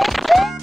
Oh,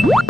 What?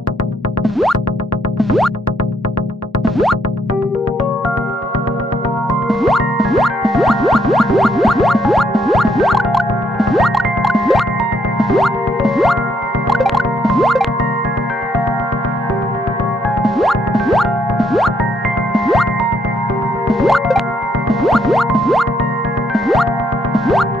What?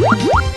Oh.